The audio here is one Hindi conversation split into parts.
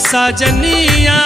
साजनिया।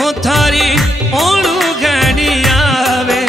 ओ थारी ओणू घणी आवे,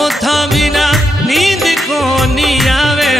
ओ था बिना नींद कोनी आवे,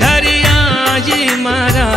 घरिया जी मारा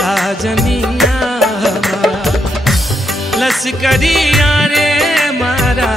साजनिया मारा रे मारा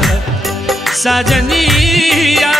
साजनिया।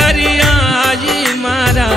घरिया आई मारा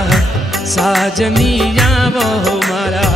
साजनिया वो मारा।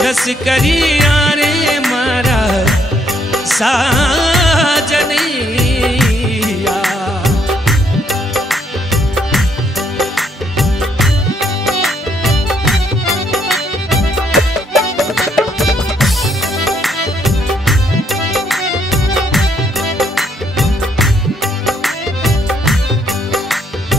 लश्करिया रे मारा साजनिया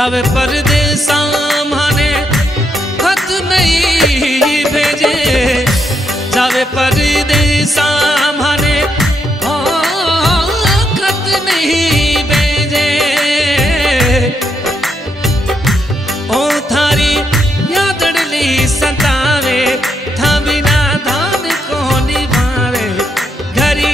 जावे परदेसा माने खत नहीं भेजे। जावे परदेसा माने ओ, खत नहीं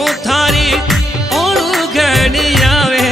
ओ थारी ओणू आवे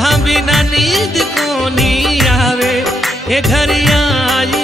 हम बिना नींद को नी आवे। ए घरिया आई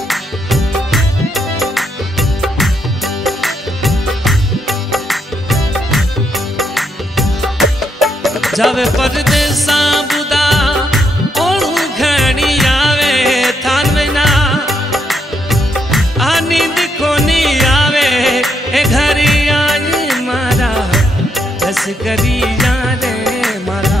करिया रे मारा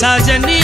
साजनी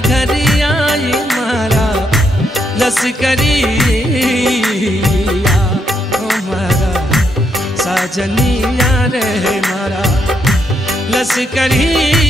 घर आई मारा लश्करी मारा साजनिया रे मारा लश्करिया।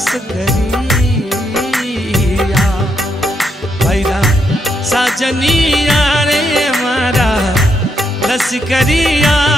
लश्करिया भैरा साजनिया रे मारा लस ओ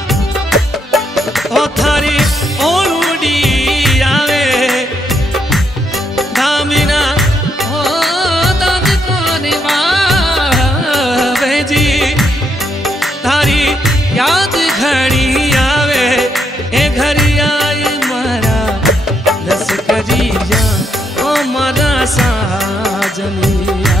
साजनिया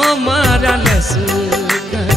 ओ मारा लस करिया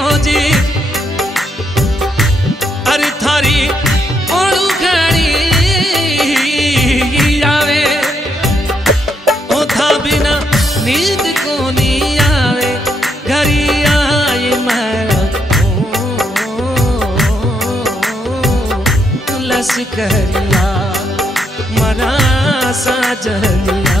जहनिया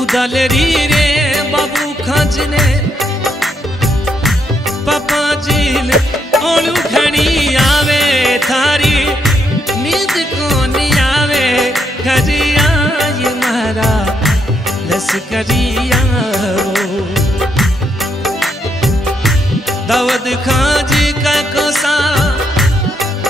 उदल री रे बाबू खजने। पापा झील ओणू खणी आवे, थारी नींद को नी आवे खजिया ये लस करिया दाऊद खां जी का कोसा।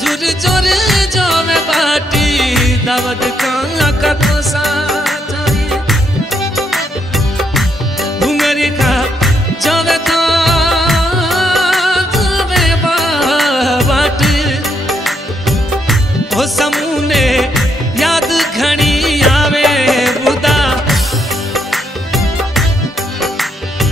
जुर जुर जो में बाटी दाऊद खां का कोसा।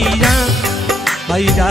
भैया भैया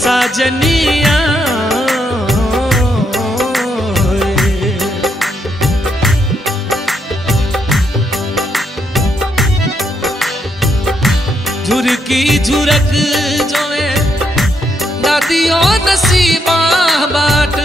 साजनिया। झुरकी झुरक जो है दादियों नसीबा बाट।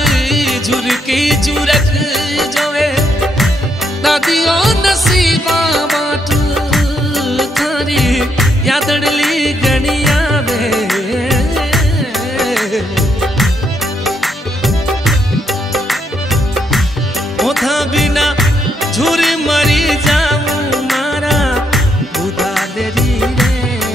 झुरकी झुरक जो है दादियों नसीबा बाट। थारी यादड़ली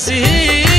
हसी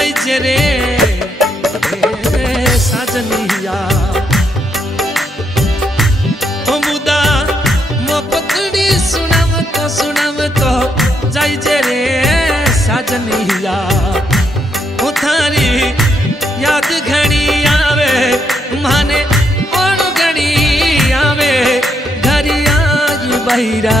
भैरा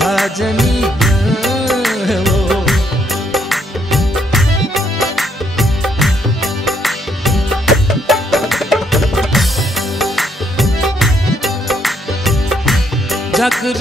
भजनी जकर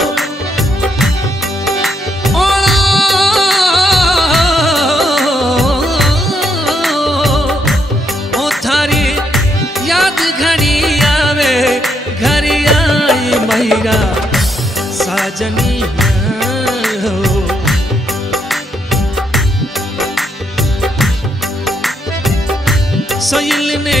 सोयल ने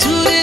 झूरे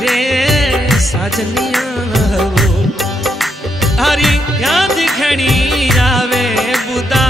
रे। साजनिया याद घणी आवे बुदा,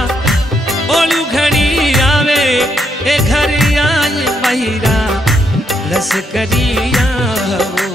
ओलू घणी आवे, ए घर आई बहिरा रस करिया हो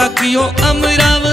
काकियो अमराव,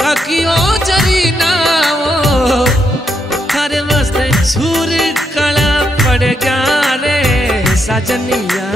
काकियो जरीनाओ हर मस्त छूर कला पड़ गया रे सजनिया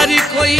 अरे कोई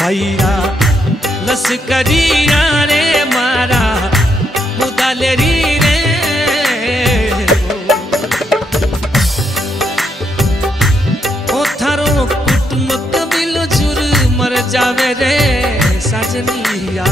भैया लश्करिया रे मारा मुदालेरी रे। ओ थारो कुटुंब कबिल जुर मर जावे रे साजनिया।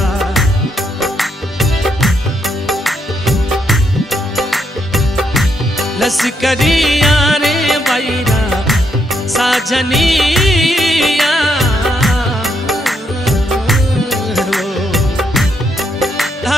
लश्करिया रे बैरा साजनिया।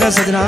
प्यारा सजना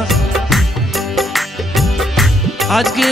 आज के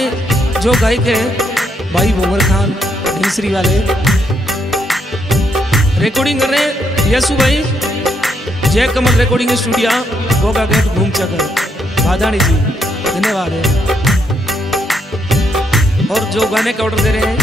जो गायक है, भाई बोमर खान धनश्री वाले। रिकॉर्डिंग कर रहे हैं यसु भाई, जय कमल रिकॉर्डिंग स्टूडियो गोगा गेट घूम चकर बादानी जी, धन्यवाद है। और जो गाने का ऑर्डर दे रहे हैं,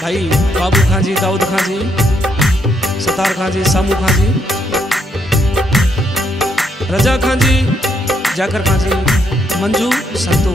भाई बाबू खान जी, दाऊद खान जी, सतार खान जी, सामू खान जी, रजा खान जी जाकर खान जी मंजू संतू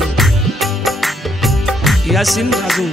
यासिन राजू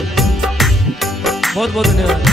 बहुत बहुत धन्यवाद।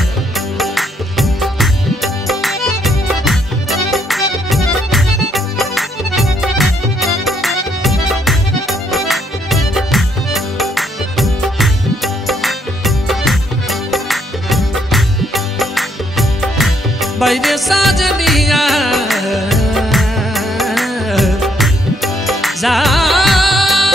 बैरे साजनिया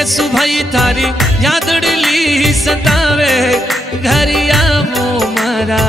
ये भाई थारी याद डली सतावे घरिया वो मारा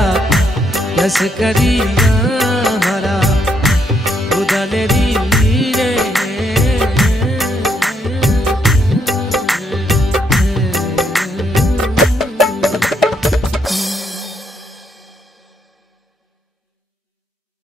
यस करिया हरा उदले